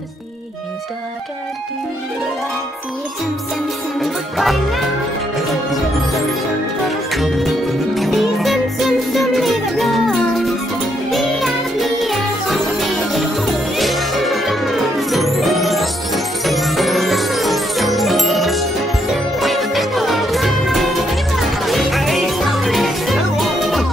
The sea is dark and deep. See you soon, soon,